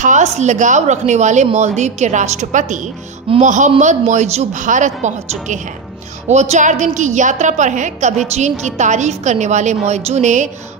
खास लगाव रखने वाले मालदीव के राष्ट्रपति मोहम्मद मोइजू भारत पहुँच चुके हैं। वो चार दिन की यात्रा पर हैं। कभी चीन की तारीफ़ करने वाले मोइजू ने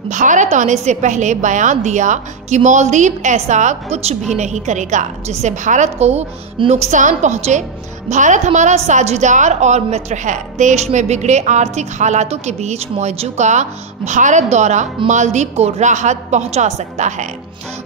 भारत आने से पहले बयान दिया कि मालदीव ऐसा कुछ भी नहीं करेगा, जिससे भारत को नुकसान पहुँचे। भारत हमारा साझेदार और मित्र है। देश में बिगड़े आर्थिक हालातों के बीच मौजू का भारत दौरा मालदीव को राहत पहुँचा सकता है।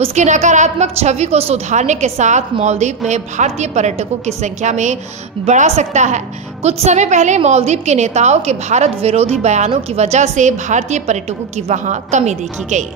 उसकी नकारात्मक छवि को सुधारने के साथ मालदीव में भारतीय पर्यटकों की संख्या में बढ़ा सकता है। कुछ समय पहले मालदीव के नेताओं के भारत विरोधी बयानों की वजह से भारतीय पर्यटकों की वहाँ कमी देखी गई।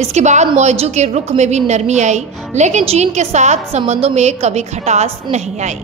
इसके बाद मौजू के रुख में भी नरमी आई, लेकिन चीन के साथ संबंधों में कभी खटास नहीं आई।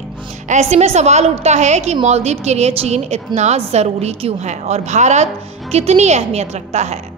ऐसे में सवाल उठता है कि मालदीव के लिए चीन इतना ज़रूरी क्यों है और भारत कितनी अहमियत रखता है?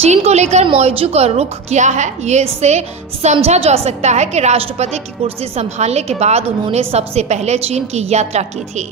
चीन को लेकर मौजू का रुख क्या है। ये इससे समझा जा सकता है कि राष्ट्रपति की कुर्सी संभालने के बाद उन्होंने सबसे पहले चीन की यात्रा की थी।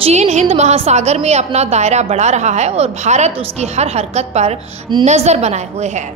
चीन हिंद महासागर में अपना दायरा बढ़ा रहा है और भारत उसकी हर हरकत पर नज़र बनाए हुए है।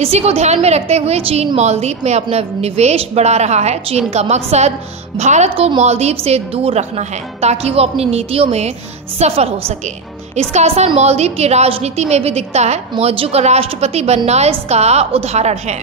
इसी को ध्यान में रखते हुए चीन मालदीव में अपना निवेश बढ़ा रहा है। चीन का मकसद भारत को मालदीव से दूर रखना है ताकि वो अपनी नीतियों में सफल हो सके। इसका असर मालदीव की राजनीति में भी दिखता है। मौजू का राष्ट्रपति बनना इसका उदाहरण है।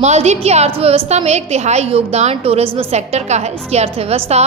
मालदीव की अर्थव्यवस्था में एक तिहाई योगदान टूरिज़्म सेक्टर का है। इसकी अर्थव्यवस्था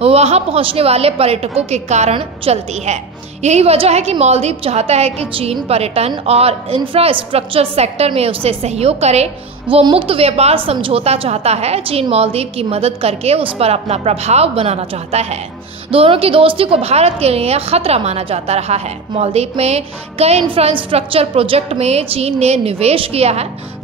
वहाँ पहुँचने वाले पर्यटकों के कारण चलती है। यही वजह है कि मालदीव चाहता है कि चीन पर्यटन और इंफ्रास्ट्रक्चर सेक्टर में उसे सहयोग करे। वो मुक्त व्यापार समझौता चाहता है। चीन मालदीव की मदद करके उस पर अपना प्रभाव बनाना चाहता है। दोनों की दोस्ती को भारत के लिए खतरा माना जाता रहा है। मालदीव में कई इंफ्रास्ट्रक्चर प्रोजेक्ट में चीन ने निवेश किया है।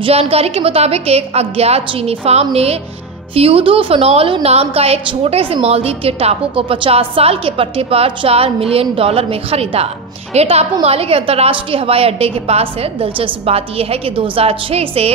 जानकारी के मुताबिक एक अज्ञात चीनी फार्म ने फ्यूदो फनोल नाम का एक छोटे से मालदीव के टापू को 50 साल के पट्टे पर 4 मिलियन डॉलर में खरीदा। ये टापू मालिक अंतर्राष्ट्रीय हवाई अड्डे के पास है। दिलचस्प बात यह है कि 2006 से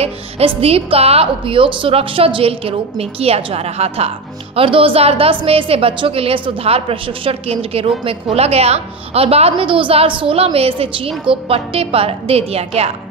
इस द्वीप का उपयोग सुरक्षा जेल के रूप में किया जा रहा था। और 2010 में इसे बच्चों के लिए सुधार प्रशिक्षण केंद्र के रूप में खोला गया और बाद में 2016 में इसे चीन को पट्टे पर दे दिया गया।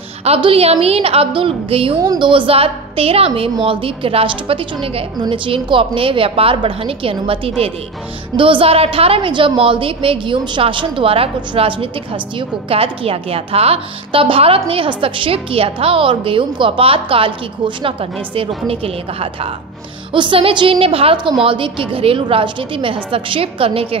अब्दुल यामीन अब्दुल गयूम 2013 में मालदीव के राष्ट्रपति चुने गए। उन्होंने चीन को अपने व्यापार बढ़ाने की अनुमति दे दी। 2018 में जब मालदीव में गयूम शासन द्वारा कुछ राजनीतिक हस्तियों को कैद किया गया था, तब भारत ने हस्तक्षेप किया था और गयूम को आपातकाल की घोषणा करने से रोकने के लिए कहा था। उस समय चीन ने भारत को मालदीव की घरेलू राजनीति में हस्तक्षेप करने के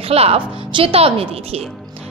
खिलाफ चेतावनी दी थी।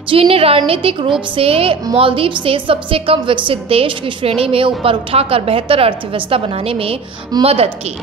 चीन ने राजनीतिक रूप से मालदीव से सबसे कम विकसित देश की श्रेणी में ऊपर उठाकर बेहतर अर्थव्यवस्था बनाने में मदद की।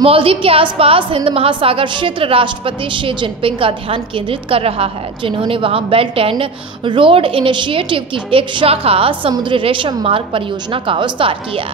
मालदीव के आसपास हिंद महासागर क्षेत्र राष्ट्रपति शी जिनपिंग का ध्यान केंद्रित कर रहा है, जिन्होंने वहाँ बेल्ट एंड रोड इनिशिएटिव की एक शाखा समुद्री रेशम मार्ग परियोजना का विस्तार किया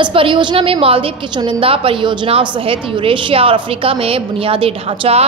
इस परियोजना में मालदीव की चुनिंदा परियोजनाओं सहित यूरेशिया और अफ्रीका में बुनियादी ढांचा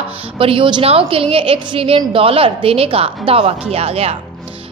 परियोजनाओं के लिए एक ट्रिलियन डॉलर देने का दावा किया गया।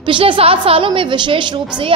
पिछले सात सालों में विशेष रूप से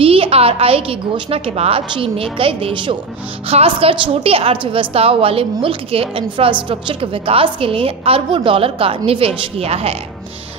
बीआरआई की घोषणा के बाद चीन ने कई देशों, खासकर छोटी अर्थव्यवस्थाओं वाले मुल्क के इंफ्रास्ट्रक्चर के विकास के लिए अरबों डॉलर का निवेश किया है,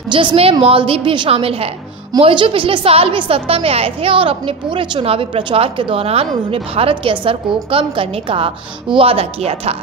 जिसमें मालदीव भी शामिल है। मोइजू पिछले साल भी सत्ता में आए थे और अपने पूरे चुनावी प्रचार के दौरान उन्होंने भारत के असर को कम करने का वादा किया था।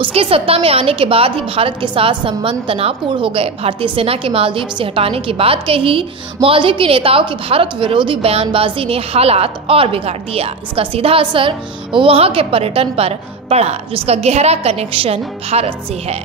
उसके सत्ता में आने के बाद ही भारत के साथ संबंध तनावपूर्ण हो गए। भारतीय सेना के मालदीव से हटाने की बात कही मालदीव के नेताओं की भारत विरोधी बयानबाजी ने हालात और बिगाड़ दिया। इसका सीधा असर वहाँ के पर्यटन पर पड़ा, जिसका गहरा कनेक्शन भारत से है।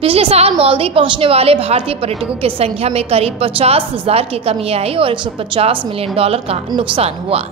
पिछले साल मालदीव पहुँचने वाले भारतीय पर्यटकों की संख्या में करीब पचास हज़ार की कमी आई और 150 मिलियन डॉलर का नुकसान हुआ।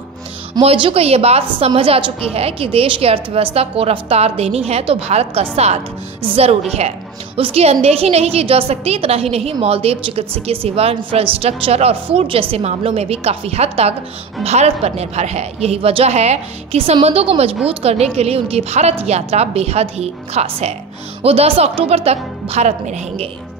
मौजू को ये बात समझ आ चुकी है कि देश की अर्थव्यवस्था को रफ्तार देनी है तो भारत का साथ ज़रूरी है। उसकी अनदेखी नहीं की जा सकती, इतना ही नहीं, मालदीव चिकित्सकीय सेवा इंफ्रास्ट्रक्चर और फ़ूड जैसे मामलों में भी काफ़ी हद तक भारत पर निर्भर है। यही वजह है कि संबंधों को मज़बूत करने के लिए उनकी भारत यात्रा बेहद ही खास है। वो 10 अक्टूबर तक भारत में रहेंगे।